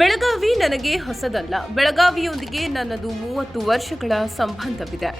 ಬೆಳಗಾವಿ ನನಗೆ ಹೊಸದಲ್ಲ. ಬೆಳಗಾವಿಯೊಂದಿಗೆ ನನ್ನದು ಮೂವತ್ತು ವರ್ಷಗಳ ಸಂಬಂಧವಿದೆ.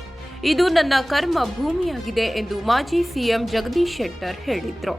ಇದು ನನ್ನ ಕರ್ಮ ಭೂಮಿಯಾಗಿದೆ ಎಂದು ಮಾಜಿ ಸಿಎಂ ಜಗದೀಶ್ ಶೆಟ್ಟರ್ ಹೇಳಿದ್ರು.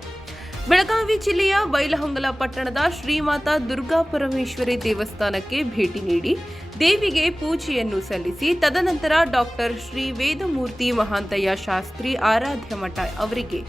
ಬೆಳಗಾವಿ ಜಿಲ್ಲೆಯ ಬೈಲಹೊಂಗಲ ಪಟ್ಟಣದ ಶ್ರೀಮಾತಾ ದುರ್ಗಾ ಪರಮೇಶ್ವರಿ ದೇವಸ್ಥಾನಕ್ಕೆ ಭೇಟಿ ನೀಡಿ ದೇವಿಗೆ ಪೂಜೆಯನ್ನು ಸಲ್ಲಿಸಿ, ತದನಂತರ ಡಾಕ್ಟರ್ ಶ್ರೀ ವೇದಮೂರ್ತಿ ಮಹಾಂತಯ್ಯ ಶಾಸ್ತ್ರಿ ಆರಾಧ್ಯ ಮಠ ಅವರಿಗೆ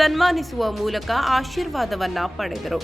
ಸನ್ಮಾನಿಸುವ ಮೂಲಕ ಆಶೀರ್ವಾದವನ್ನು ಪಡೆದರು.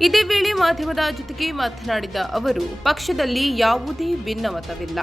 ಇದೇ ವೇಳೆ ಮಾಧ್ಯಮದ ಜೊತೆಗೆ ಮಾತನಾಡಿದ ಅವರು, ಪಕ್ಷದಲ್ಲಿ ಯಾವುದೇ ಭಿನ್ನಮತವಿಲ್ಲ.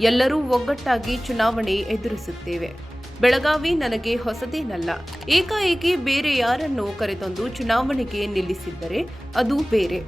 ಎಲ್ಲರೂ ಒಗ್ಗಟ್ಟಾಗಿ ಚುನಾವಣೆ ಎದುರಿಸುತ್ತೇವೆ. ಬೆಳಗಾವಿ ನನಗೆ ಹೊಸದೇನಲ್ಲ. ಏಕಾಏಕಿ ಬೇರೆ ಯಾರನ್ನು ಕರೆತಂದು ಚುನಾವಣೆಗೆ ನಿಲ್ಲಿಸಿದ್ದರೆ ಅದು ಬೇರೆ.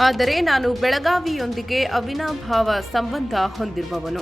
ಆದರೆ ನಾನು ಬೆಳಗಾವಿಯೊಂದಿಗೆ ಅವಿನಾಭಾವ ಸಂಬಂಧ ಹೊಂದಿರುವವನು.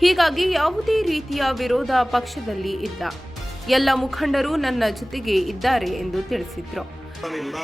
ಹೀಗಾಗಿ ಯಾವುದೇ ರೀತಿಯ ವಿರೋಧ ಪಕ್ಷದಲ್ಲಿ ಇಲ್ಲ. ಎಲ್ಲ ಮುಖಂಡರು ನನ್ನ ಜೊತೆಗೆ ಇದ್ದಾರೆ ಎಂದು ತಿಳಿಸಿದ್ರು. ಇಲ್ಲ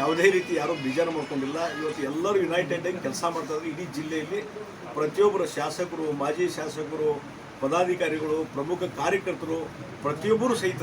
ಯಾವುದೇ ರೀತಿ ಯಾರೂ ಬೇಜಾರು ಮಾಡ್ಕೊಂಡಿಲ್ಲ. ಇವತ್ತು ಎಲ್ಲರೂ ಯುನೈಟೆಡ್ ಆಗಿ ಕೆಲಸ ಮಾಡ್ತಾ ಇದ್ದಾರೆ. ಇಡೀ ಜಿಲ್ಲೆಯಲ್ಲಿ ಪ್ರತಿಯೊಬ್ಬರು ಶಾಸಕರು, ಮಾಜಿ ಶಾಸಕರು, ಪದಾಧಿಕಾರಿಗಳು, ಪ್ರಮುಖ ಕಾರ್ಯಕರ್ತರು ಪ್ರತಿಯೊಬ್ಬರು ಸಹಿತ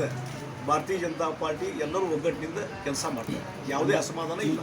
ಭಾರತೀಯ ಜನತಾ ಪಾರ್ಟಿ ಎಲ್ಲರೂ ಒಗ್ಗಟ್ಟಿನಿಂದ ಕೆಲಸ ಮಾಡ್ತಾರೆ. ಯಾವುದೇ ಅಸಮಾಧಾನ ಇಲ್ಲ.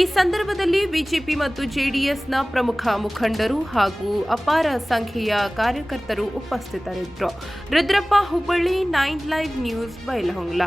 ಈ ಸಂದರ್ಭದಲ್ಲಿ ಬಿಜೆಪಿ ಮತ್ತು ಜೆಡಿಎಸ್ನ ಪ್ರಮುಖ ಮುಖಂಡರು ಹಾಗೂ ಅಪಾರ ಸಂಖ್ಯೆಯ ಕಾರ್ಯಕರ್ತರು ಉಪಸ್ಥಿತರಿದ್ದರು. Rudrappa Hubballi, nine live news, Bailhongal.